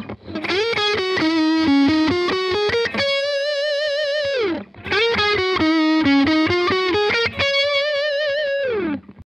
Mm-hmm.